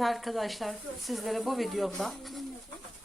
Evet arkadaşlar sizlere bu videomda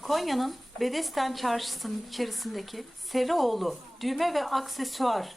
Konya'nın Bedesten çarşısının içerisindeki Serioğlu düğme ve aksesuar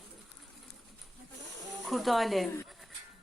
kurdale,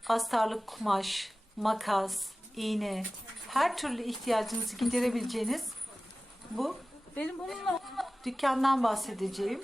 astarlık kumaş, makas, iğne, her türlü ihtiyacınızı giderebileceğiniz bu Benim bununla dükkandan bahsedeceğim.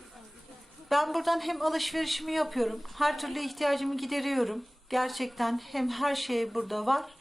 Ben buradan hem alışverişimi yapıyorum, her türlü ihtiyacımı gideriyorum. Gerçekten hem her şey burada var.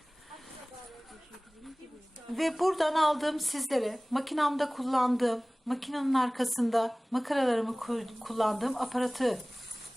Ve buradan aldığım sizlere makinamda kullandığım, makinenin arkasında makaralarımı ku- kullandığım aparatı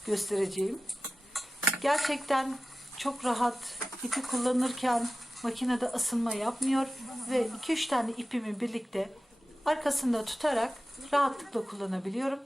göstereceğim. Gerçekten çok rahat ipi kullanırken makinede ısınma yapmıyor ve 2-3 tane ipimi birlikte arkasında tutarak rahatlıkla kullanabiliyorum.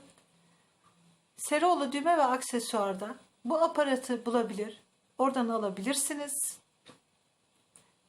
Seroğlu düğme ve aksesuarda bu aparatı bulabilir, oradan alabilirsiniz.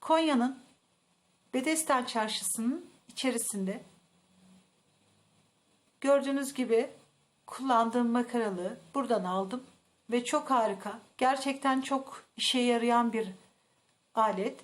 Konya'nın Bedesten Çarşısı'nın içerisinde gördüğünüz gibi kullandığım makaralı buradan aldım ve çok harika. Gerçekten çok işe yarayan bir alet.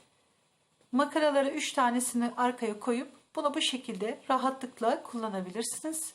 Makaraları 3 tanesini arkaya koyup bunu bu şekilde rahatlıkla kullanabilirsiniz.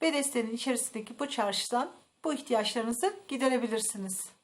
Bedestenin içerisindeki bu çarşıdan bu ihtiyaçlarınızı giderebilirsiniz.